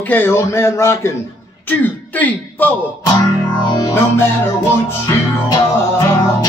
Okay, old man rockin'. Two, three, four. No matter what you are,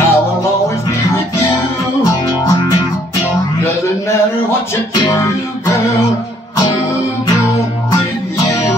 I will always be with you. Doesn't matter what you do, girl. Girl, with you.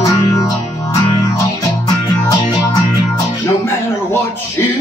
No matter what you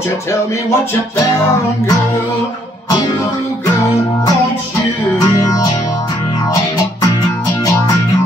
Won't you tell me what you found, girl? Ooh, girl, won't you?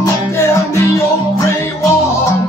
Let down the old gray wall.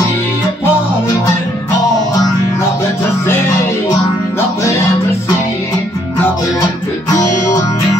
Be a part of it all. Nothing to say, nothing to see, nothing to do.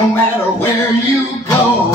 No matter where you go,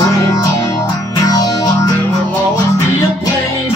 there will always be a place.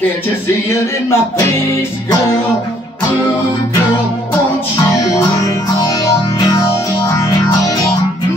Can't you see it in my face, girl? Ooh, girl, won't you?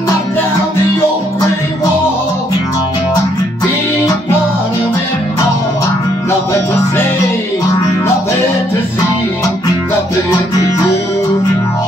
Knock down the old gray wall. Be a part of it all. Nothing to say, nothing to see, nothing to do.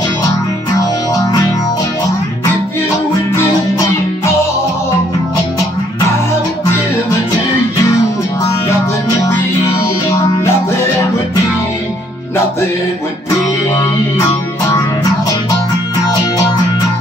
Nothing would be.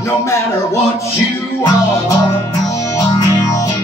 No matter what you are,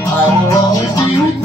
I will always be with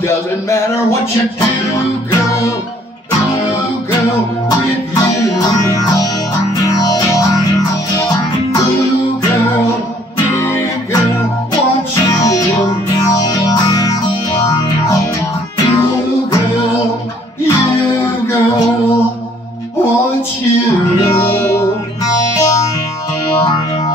you. Doesn't matter what you do,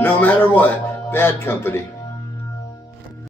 No matter what, bad company.